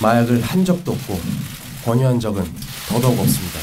마약을 한 적도 없고 권유한 적은 더더욱 없습니다.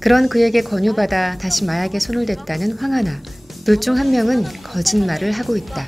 그런 그에게 권유받아 다시 마약에 손을 댔다는 황하나. 둘 중 한 명은 거짓말을 하고 있다.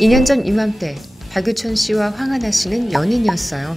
2년 전 이맘때 박유천 씨와 황하나 씨는 연인이었어요.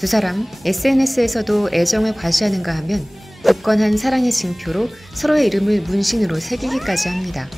두 사람 SNS에서도 애정을 과시하는가 하면 굳건한 사랑의 징표로 서로의 이름을 문신으로 새기기까지 합니다.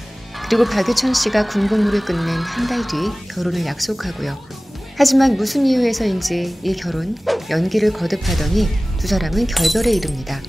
그리고 박유천 씨가 군복무를 끝낸 한 달 뒤 결혼을 약속하고요. 하지만 무슨 이유에서인지 이 결혼 연기를 거듭하더니 두 사람은 결별에 이릅니다.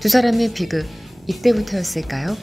두 사람의 비극 이때부터였을까요?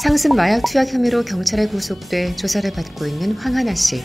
상습 마약 투약 혐의로 경찰에 구속돼 조사를 받고 있는 황하나 씨.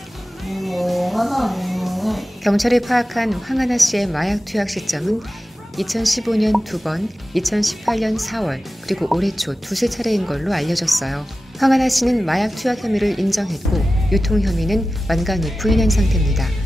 경찰이 파악한 황하나 씨의 마약 투약 시점은 2015년 두 번, 2018년 4월, 그리고 올해 초 두세 차례인 걸로 알려졌어요. 황하나 씨는 마약 투약 혐의를 인정했고 유통 혐의는 완강히 부인한 상태입니다.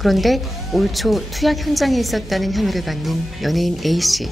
그런데 올 초 투약 현장에 있었다는 혐의를 받는 연예인 A 씨.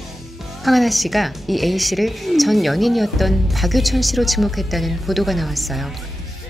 황하나 씨가 이 A 씨를 전 연인이었던 박유천 씨로 지목했다는 보도가 나왔어요.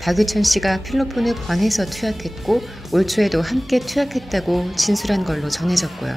박유천 씨가 필로폰을 권해서 투약했고 올 초에도 함께 투약했다고 진술한 걸로 전해졌고요.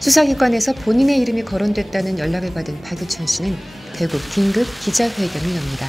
수사기관에서 본인의 이름이 거론됐다는 연락을 받은 박유천 씨는 결국 긴급 기자회견을 엽니다.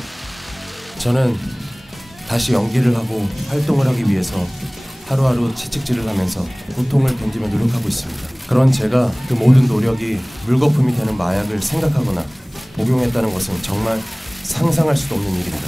저는 다시 연기를 하고 활동을 하기 위해서 하루하루 채찍질을 하면서 고통을 견디며 노력하고 있습니다. 그런 제가 그 모든 노력이 물거품이 되는 마약을 생각하거나 복용했다는 것은 정말 상상할 수도 없는 일입니다.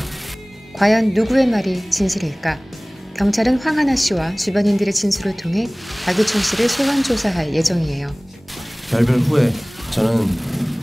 과연 누구의 말이 진실일까? 경찰은 황하나 씨와 주변인들의 진술을 통해 박유천 씨를 소환 조사할 예정이에요. 결별 후에 저는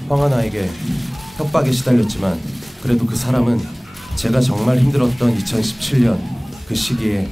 황하나에게 협박에 시달렸지만 그래도 그 사람은 제가 정말 힘들었던 2017년 그 시기에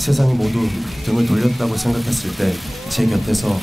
세상이 모두 등을 돌렸다고 생각했을 때 제 곁에서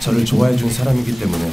저를 좋아해 준 사람이기 때문에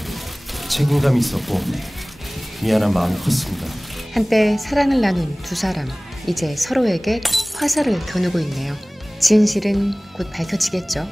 책임감이 있었고 미안한 마음이 컸습니다. 한때 사랑을 나눈 두 사람, 이제 서로에게 화살을 겨누고 있네요. 진실은 곧 밝혀지겠죠.